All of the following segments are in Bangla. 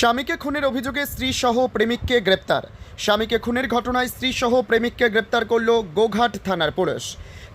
স্বামীকে খুনের অভিযোগে স্ত্রী সহ প্রেমিককে গ্রেপ্তার। স্বামীকে খুনের ঘটনায় স্ত্রী সহ প্রেমিককে গ্রেপ্তার করল গোঘাট থানার পুলিশ।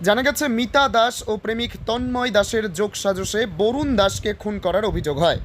জানা গেছে, মিতা দাস ও প্রেমিক তন্ময় দাসের যোগ সাজসে বরুণ দাসকে খুন করার অভিযোগ হয়।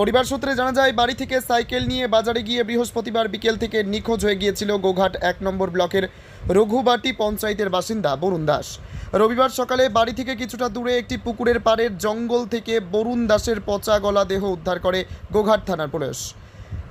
পরিবার সূত্রে জানা যায়, বাড়ি থেকে সাইকেল নিয়ে বাজারে গিয়ে বৃহস্পতিবার বিকেল থেকে নিখোঁজ হয়ে গিয়েছিল গোঘাট এক নম্বর ব্লকের রঘুবাটি পঞ্চায়েতের বাসিন্দা বরুণ দাস। রবিবার সকালে বাড়ি থেকে কিছুটা দূরে একটি পুকুরের পাড়ের জঙ্গল থেকে বরুণ দাসের পচা গলা দেহ উদ্ধার করে গোঘাট থানার পুলিশ।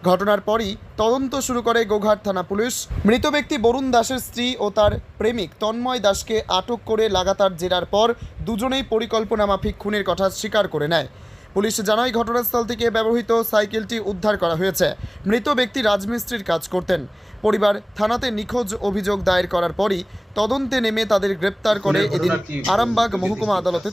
ঘটনার পরই তদন্ত শুরু করে গোঘাট থানা পুলিশ। মৃত ব্যক্তি বরুণ দাসের স্ত্রী ও তার প্রেমিক তন্ময় দাসকে আটক করে লাগাতার জেরার পর দুজনেই পরিকল্পনা মাফিক খুনের কথা স্বীকার করে নেয়। পুলিশ জানায় ঘটনাস্থল থেকে ব্যবহৃত সাইকেলটি উদ্ধার করা হয়েছে। মৃত ব্যক্তি রাজমিস্ত্রির কাজ করতেন। পরিবার থানাতে নিখোঁজ অভিযোগ দায়ের করার পরই তদন্তে নেমে তাদের গ্রেপ্তার করে এদিন আরামবাগ মহকুমা আদালতে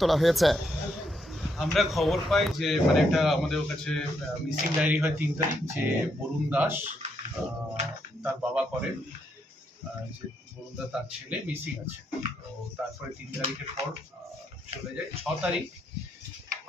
তোলা হয়েছে। আমরা খবর পাই যে মানে একটা আমাদের কাছে মিসিং ডায়েরি হয় তিন তারিখ, যে বরুণ দাস তার বাবা করেন। যে বরুণ দাস তার ছেলে মিসিং আছে। তো তারপরে তিন তারিখের পর চলে যায়। ছ তারিখ,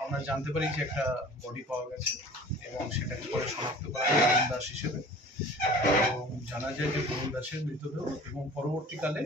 আমরা জানতে পারি যে একটা বডি পাওয়া গেছে এবং সেটাকে পরে শনাক্ত করা হয় বরুণ দাস হিসেবে। জানা যায় যে বরুণ দাসের মৃতদেহ এবং পরবর্তীকালে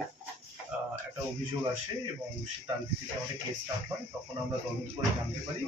একটা অভিযোগ আসে এবং সে তার ভিত্তিতে আমাদের কেস স্টার্ট হয়, তখন আমরা তদন্ত করে জানতে পারি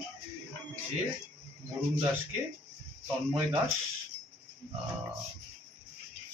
যে বরুণ দাসকে তন্ময় দাস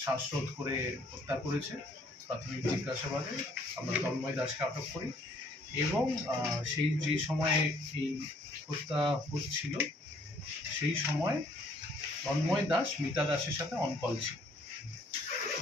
শ্বাসরোধ করে হত্যা করেছে। প্রাথমিক জিজ্ঞাসাবাদে আমরা তন্ময় দাসকে আটক করি এবং সেই যে সময়ে এই হত্যা হচ্ছিল, সেই সময় তন্ময় দাস মিতা দাসের সাথে অনকল ছিল।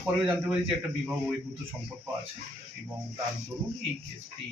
পরে জানতে পারি যে একটা বিবাহ বহির্ভূত সম্পর্ক আছে এবং তার দরুন এই কেসটি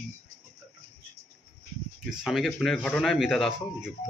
স্বামীকে খুনের ঘটনায় মিতা দাসও যুক্ত।